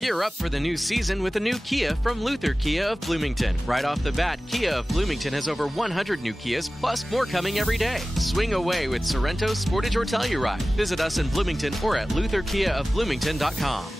Gear up for the new season with a new Kia from Luther Kia of Bloomington. Right off the bat, Kia of Bloomington has over 100 new Kias, plus more coming every day. Swing away with Sorento, Sportage, or Telluride. Visit us in Bloomington or at lutherkiaofbloomington.com.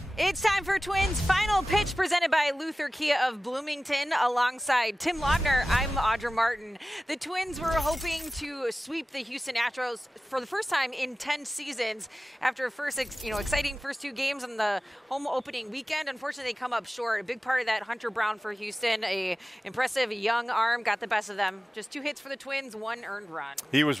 It's time for Twins Final Pitch presented by Luther Kia of Bloomington alongside Tim Laudner. I'm Audra Martin. The Twins were hoping to sweep the Houston Astros for the first time in 10 seasons after a first, you know, exciting first two games on the home opening weekend. Unfortunately, they come up short. A big part of that Hunter Brown for Houston, a impressive young arm, got the best of them. Just two hits for the Twins, one earned run. He was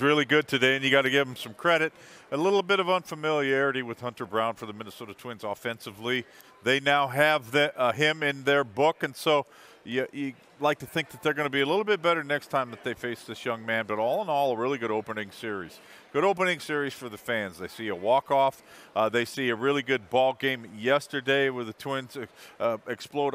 really good today, and you got to give him some credit. A little bit of unfamiliarity with Hunter Brown for the Minnesota Twins offensively offensively. They now have the, uh, him in their book, and so you, you like to think that they're going to be a little bit better next time that they face this young man. But all in all, a really good opening series. Good opening series for the fans. They see a walk-off. Uh, they see a really good ball game yesterday where the Twins uh, explode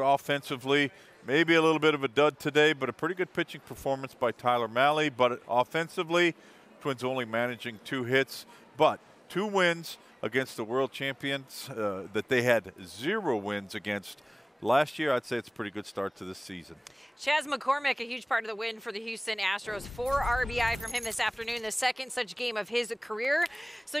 offensively. Maybe a little bit of a dud today, but a pretty good pitching performance by Tyler Mahle. But offensively, Twins only managing two hits, but two wins – against the world champions uh, that they had zero wins against last year, I'd say it's a pretty good start to the season. Chas McCormick, a huge part of the win for the Houston Astros. Four RBI from him this afternoon, the second such game of his career. So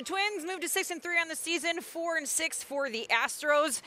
Twins moved to six and three on the season, four and six for the Astros.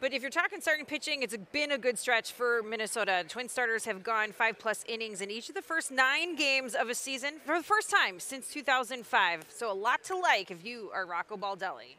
But if you're talking starting pitching, it's been a good stretch for Minnesota. Twin starters have gone five plus innings in each of the first nine games of a season for the first time since 2005. So a lot to like if you are Rocco Baldelli.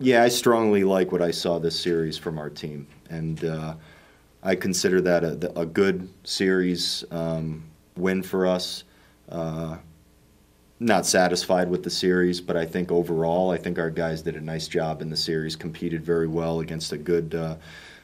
Yeah, I strongly like what I saw this series from our team, and uh, I consider that a, a good series um, win for us. Uh, not satisfied with the series, but I think overall, I think our guys did a nice job in the series, competed very well against a good, uh,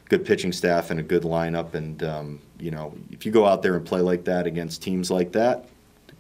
good pitching staff and a good lineup. And um, you know, if you go out there and play like that against teams like that,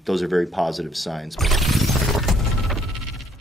those are very positive signs.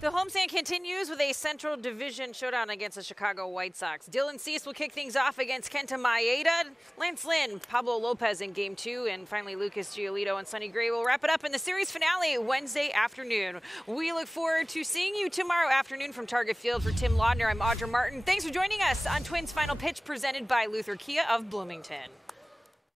The homestand continues with a Central Division showdown against the Chicago White Sox. Dylan Cease will kick things off against Kenta Maeda, Lance Lynn, Pablo Lopez in Game 2, and finally Lucas Giolito and Sonny Gray will wrap it up in the series finale Wednesday afternoon. We look forward to seeing you tomorrow afternoon from Target Field. For Tim Laudner, I'm Audra Martin. Thanks for joining us on Twins Final Pitch presented by Luther Kia of Bloomington.